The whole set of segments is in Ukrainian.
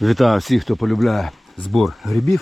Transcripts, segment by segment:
Вітаю всіх, хто полюбляє збор грибів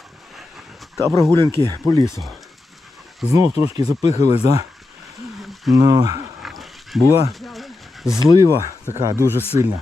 та прогулянки по лісу. Знов трошки запихали за. Ну, була злива така дуже сильна.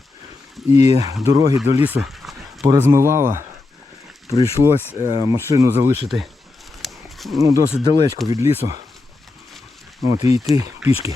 І дороги до лісу порозмивала. Прийшлось е, машину залишити ну, досить далечко від лісу. От, і йти пішки.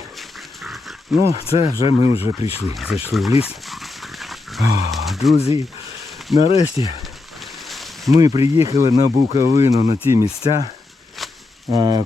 Ну, це вже ми вже прийшли. Зайшли в ліс. О, друзі, нарешті ми приїхали на Буковину, на ті місця,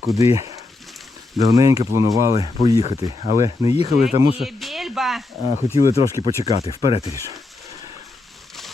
куди давненько планували поїхати. Але не їхали, тому що хотіли трошки почекати. Вперед ріж.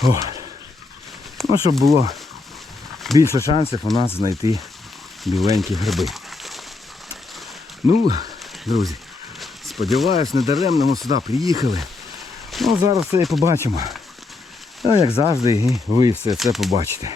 О. Ну, щоб було більше шансів у нас знайти біленькі гриби. Ну, друзі, сподіваюсь, недаремно ми сюди приїхали. Ну, зараз це і побачимо. Ну, як завжди, і ви все це побачите.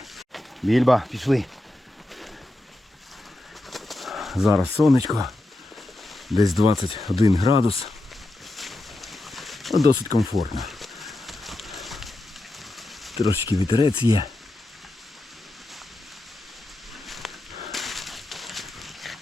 Більба, пішли. Зараз сонечко. Десь 21 градус. Ну, Досить комфортно. Трошечки вітерець є.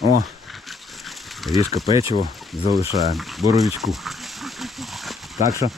О, ріжка печиво залишаємо, боровичку. Так що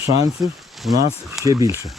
шансів у нас ще більше.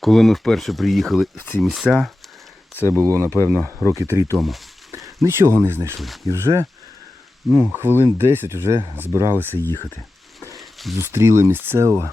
Коли ми вперше приїхали в ці місця, це було, напевно, роки три тому. Нічого не знайшли. І вже ну, хвилин 10 вже збиралися їхати. Зустріли місцевого.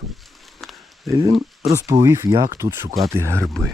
І він розповів, як тут шукати герби.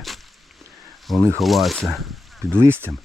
Вони ховаються під листям.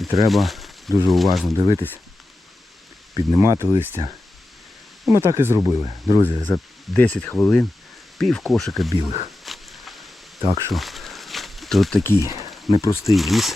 І треба дуже уважно дивитись, піднімати листя. І ми так і зробили. Друзі, за 10 хвилин пів кошика білих. Так що тут такий непростий ліс.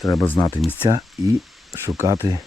Треба знати місця і шукати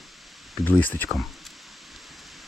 під листочком.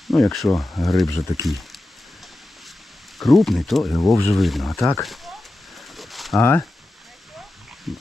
Ну, якщо гриб вже такий крупний, то його вже видно. А так? А?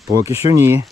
Поки що ні.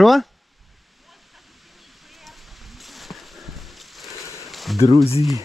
Що? Друзі,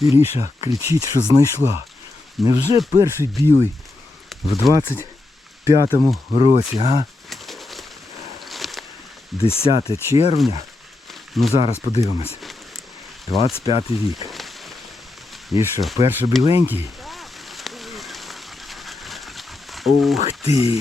Іріша кричить, що знайшла. Невже перший білий в 25-му році, а? 10 червня. Ну зараз подивимось. 25 вік. І що, перший біленький? Ух ти!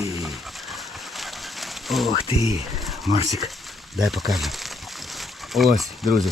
Ух ти! Марсик, дай покажу. Ось, друзі.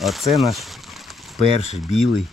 Оце наш перший білий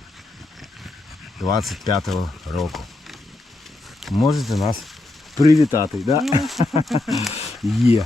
25-го року. Можете нас привітати, так? Да? Є.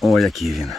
О, який він.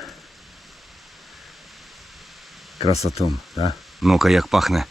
Красотом, да? Ну-ка, як пахне.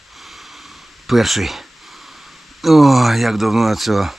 Перший. О, як давно цього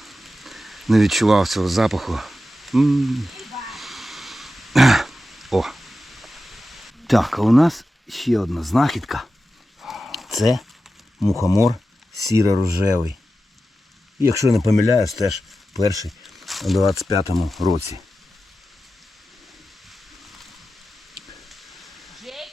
не відчував цього запаху. О. Так, а у нас ще одна знахідка. Це мухомор сіро-рожевий. Якщо не помиляюсь, теж перший у 25-му році.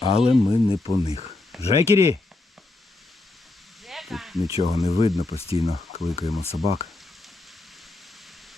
Але ми не по них. Жекері! Тут нічого не видно, постійно кликаємо собак.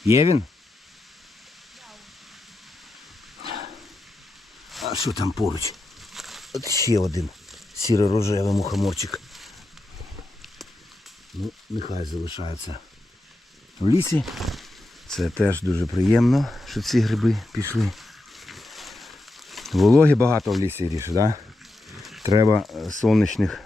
Є він? А що там поруч? От ще один сіро-рожевий мухоморчик. Ну, нехай залишається в лісі. Це теж дуже приємно, що ці гриби пішли. Вологи багато в лісі ріше, да? Треба е, сонячних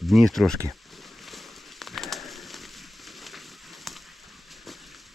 днів трошки.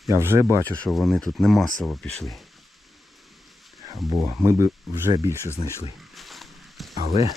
Я вже бачу, що вони тут не масово пішли. Бо ми б вже більше знайшли. Але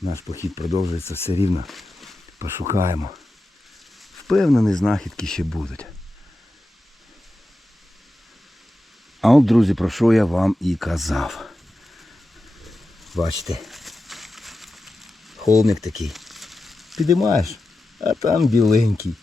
наш похід продовжується все рівно. Пошукаємо. Впевнений, знахідки ще будуть. А от, друзі, про що я вам і казав. Бачите. Холмик такий. Підіймаєш, а там біленький.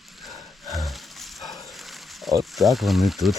От вони тут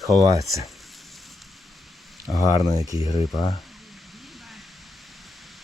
ховаються. Гарно який гриб, а?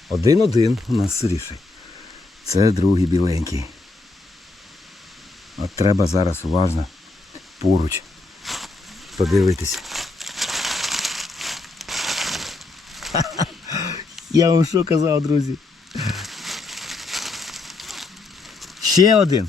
Один-один у нас сиріший. Це другий біленький. От треба зараз уважно поруч подивитись. Я вам що казав, друзі? Ще один.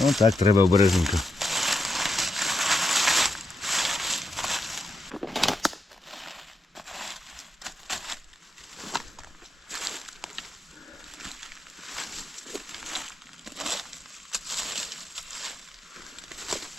Ось так треба обережненько.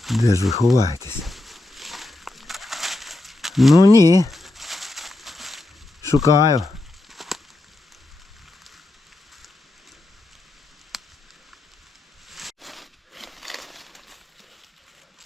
Де ж ви ховаєтесь? Ну ні. Шукаю.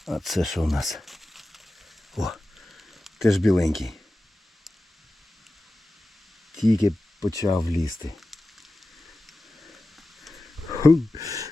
А це що у нас? О, теж біленький. Тільки почав лізти. Ху,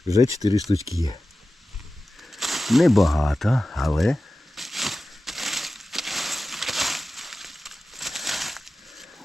вже чотири штучки є. Небагато, але.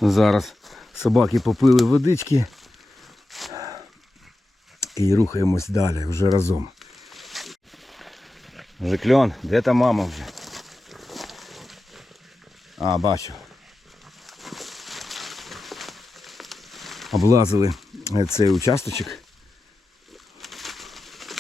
Зараз собаки попили водички і рухаємось далі вже разом. Жикльон, де та мама вже? А, бачу. Облазили е, цей участочок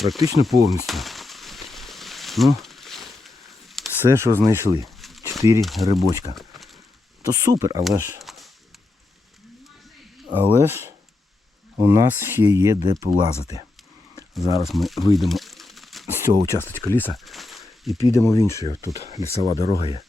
практично повністю. Ну, все, що знайшли. Чотири грибочка. То супер, але ж. Але ж у нас ще є де полазити. Зараз ми вийдемо цього участочка ліса і підемо в інший. Тут лісова дорога є.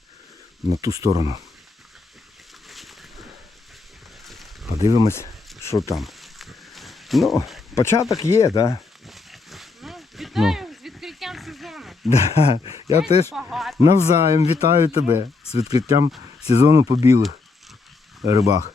На ту сторону. Подивимось, що там. Ну, початок є, так? Да? Ну, вітаю з відкриттям сезону. Да, я теж Багато. навзаєм вітаю тебе з відкриттям сезону по білих рибах.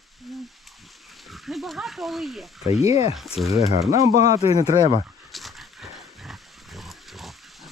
Небагато, але є. Та є, це вже гарно. Нам багато і не треба.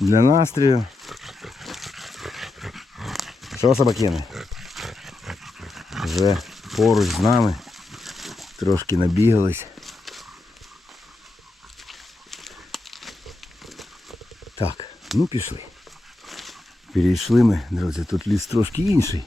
Для настрою. Що собакини? Вже поруч з нами. Трошки набігались. Так, ну пішли. Перейшли ми, друзі, тут ліс трошки інший.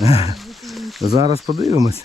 Зараз подивимось.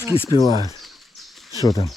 Тоски співають. Що там?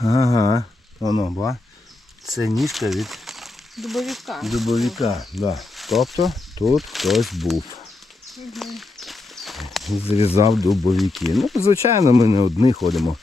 Ага, воно, ба. Це ніжка від Дубовіка. дубовика. Да. Тобто тут хтось був. Зрізав дубовики. Ну, звичайно, ми не одні ходимо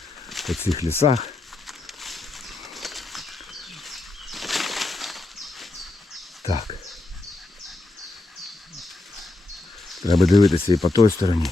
по цих лісах. Так. Треба дивитися і по той стороні,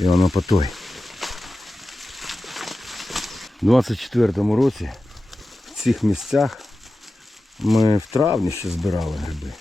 і воно по той. У 24-му році в цих місцях ми в травні ще збирали гриби.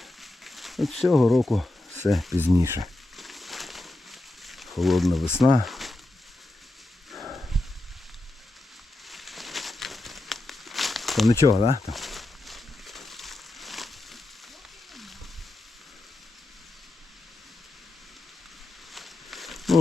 От цього року все пізніше. Холодна весна. То нічого, да?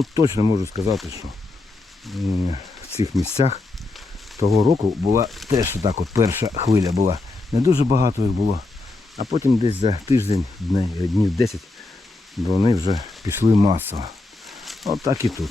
Ну, точно можу сказати, що в цих місцях того року була теж так от перша хвиля була. Не дуже багато їх було. А потім десь за тиждень, днів 10, вони вже пішли масово. От так і тут.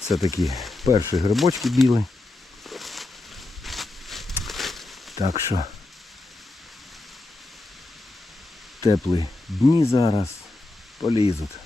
Це такі перші грибочки біли. Так що теплі дні зараз полізуть.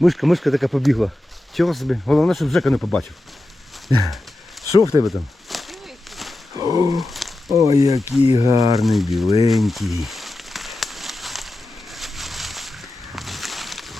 Мишка, мишка така побігла. Чого собі? Головне, щоб Жека не побачив. Що в тебе там? О, ой, який гарний, біленький.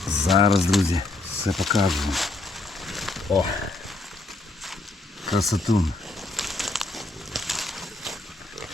Зараз, друзі, все показуємо. О! Красотун.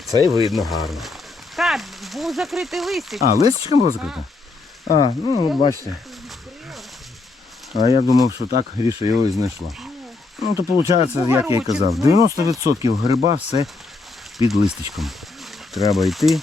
Це й видно гарно. Так, був закритий листик. А, лисичком було закрито? А, ну от бачите. А я думав, що так Гріша його і знайшла. Ну то виходить, як я і казав, 90% гриба все під листочком. Треба йти.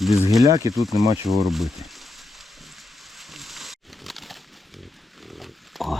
Без гіляки тут нема чого робити. О,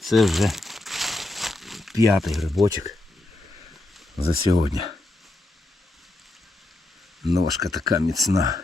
це вже п'ятий грибочок за сьогодні. Ножка така міцна.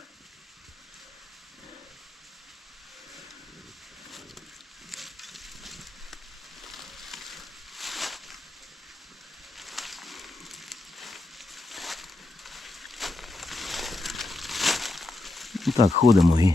Так ходимо і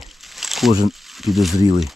кожен підозрілий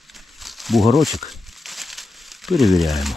бугорочок перевіряємо.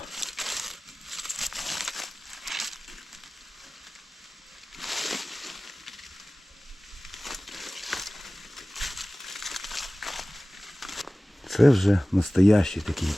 Це вже настоящий такий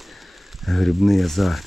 грибний азарт.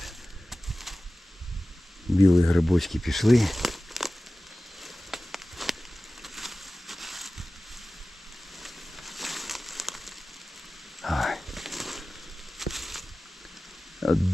Білі грибочки пішли.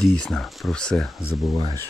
Дійсно про все забуваєш.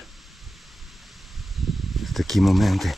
В такі моменти.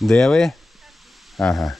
Де ви? Ага.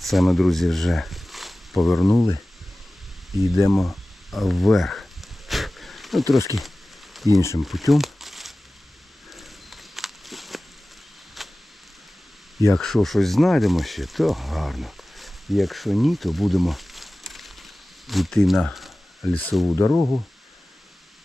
Це ми, друзі, вже повернули і йдемо вверх. Ну, трошки іншим путем. Якщо щось знайдемо ще, то гарно. Якщо ні, то будемо йти на лісову дорогу,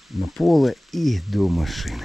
на поле і до машини.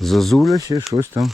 Зазуля ще щось там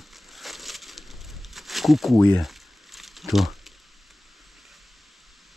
кукує. То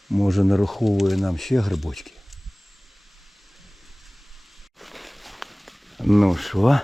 може нараховує нам ще грибочки. Ну що?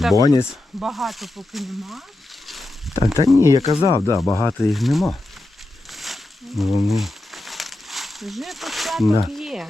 Так багато поки немає. Та, та ні, я казав, да, багато їх нема. Ну, Вони Вже початок Да. є.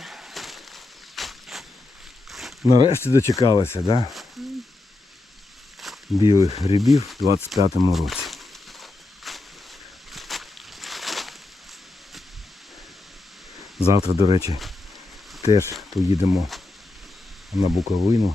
нарешті дочекалися, да? Білих грибів в 25-му році. Завтра, до речі, теж поїдемо на Буковину,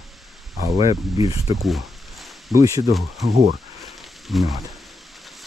але більш таку, ближче до гор. Ну, От.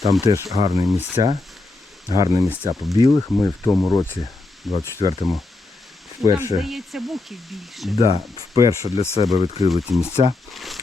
Там теж гарні місця, гарні місця по білих. Ми в тому році, 24-му, Там, вперше. здається, буків більше. Да, вперше для себе відкрили ті місця.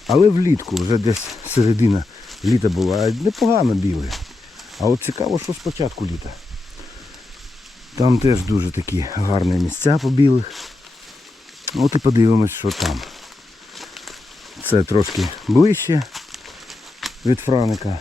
Але влітку, вже десь середина літа була, непогано білий. А от цікаво, що спочатку літа. Там теж дуже такі гарні місця по білих. От і подивимось, що там. Це трошки ближче від Франика.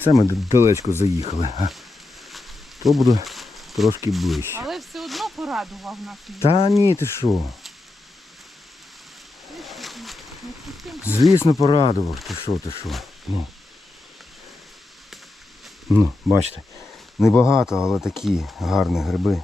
Це ми далечко заїхали. А то буде трошки ближче. Але все одно порадував нас. Та ні, ти що? Звісно, порадував. Ти що, ти що? Ну. Ну, бачите, небагато, але такі гарні гриби.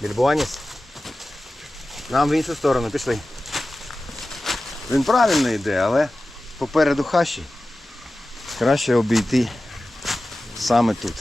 Більбоніс. Нам в іншу сторону пішли. Він правильно йде, але попереду хащі. Краще обійти саме тут.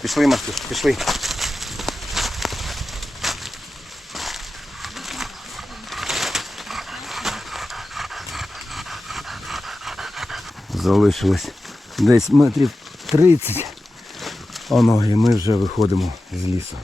Пішли, Мартуш, пішли. Залишилось десь метрів 30. Оно, і ми вже виходимо з лісу.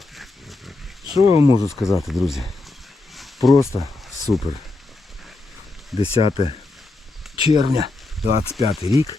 Що я вам можу сказати, друзі? Просто супер. 10 червня, 25 рік.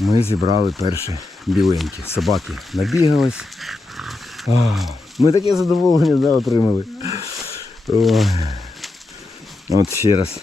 Ми зібрали перші біленькі. Собаки набігались. Ми таке задоволення да, отримали. Ой. От ще раз.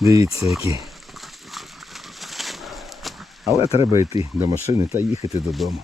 Дивіться які. Але треба йти до машини та їхати додому.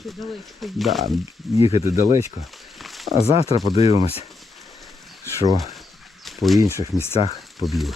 Ще далечко. Да, їхати далечко. А завтра подивимось, що по інших місцях побігли.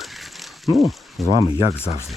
Ну, з вами як завжди.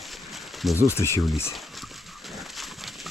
До зустрічі в лісі.